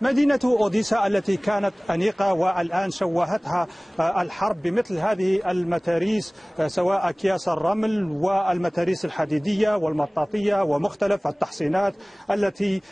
مدينة أوديسا التي كانت أنيقة والآن شوهتها الحرب بمثل هذه المتاريس سواء أكياس الرمل والمتاريس الحديدية والمطاطية ومختلف التحصينات التي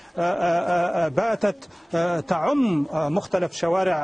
باتت تعم مختلف شوارع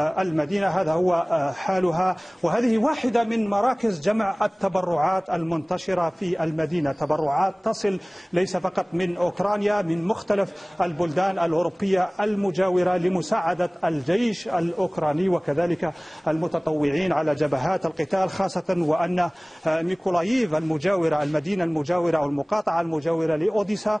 المدينة. هذا هو حالها. وهذه واحدة من مراكز جمع التبرعات المنتشرة في المدينة. تبرعات تصل ليس فقط من أوكرانيا من مختلف البلدان الأوروبية المجاورة المجاورة لمساعدة الجيش الأوكراني وكذلك المتطوعين على جبهات القتال خاصة وأن ميكولاييف المجاورة المدينة المجاورة أو المقاطعة المجاورة لأوديسا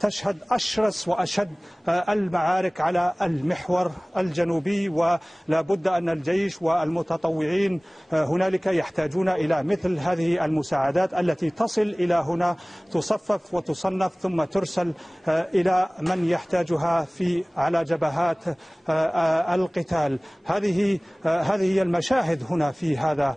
تشهد أشرس وأشد المعارك على المحور الجنوبي. ولا بد أن الجيش والمتطوعين هنالك يحتاجون إلى مثل هذه المساعدات التي تصل إلى هنا تصفف وتصنف ثم ترسل إلى من يحتاجها في على جبهات آه، آه، القتال. هذه آه، هذه هي المشاهد هنا في هذا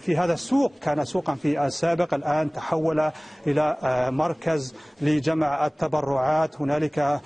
في هذا السوق كان سوقا في السابق الآن تحول إلى مركز لجمع التبرعات. هنالك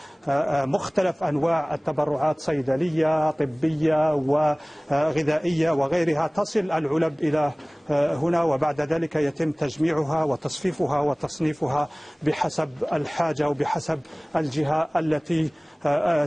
مختلف أنواع التبرعات صيدلية طبية وغذائية وغيرها. تصل العلب إلى هنا وبعد ذلك يتم تجميعها وتصفيفها وتصنيفها بحسب الحاجة وبحسب الجهة التي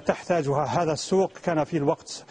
تحتاجها. هذا السوق كان في الوقت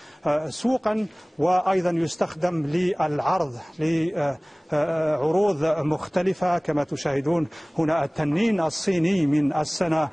سوقا وأيضا يستخدم للعرض لعروض مختلفة كما تشاهدون هنا التنين الصيني من السنة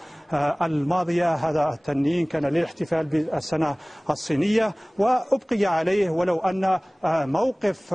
الماضية. هذا التنين كان للاحتفال بالسنة الصينية وأبقي عليه ولو أن موقف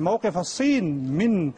موقف الصين من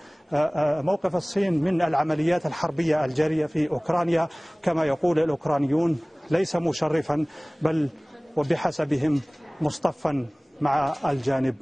موقف الصين من العمليات الحربية الجارية في أوكرانيا. كما يقول الأوكرانيون ليس مشرفا بل وبحسبهم مصطفا مع الجانب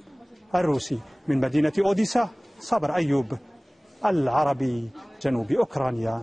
الروسي من مدينة أوديسا صبر أيوب العربي جنوب أوكرانيا.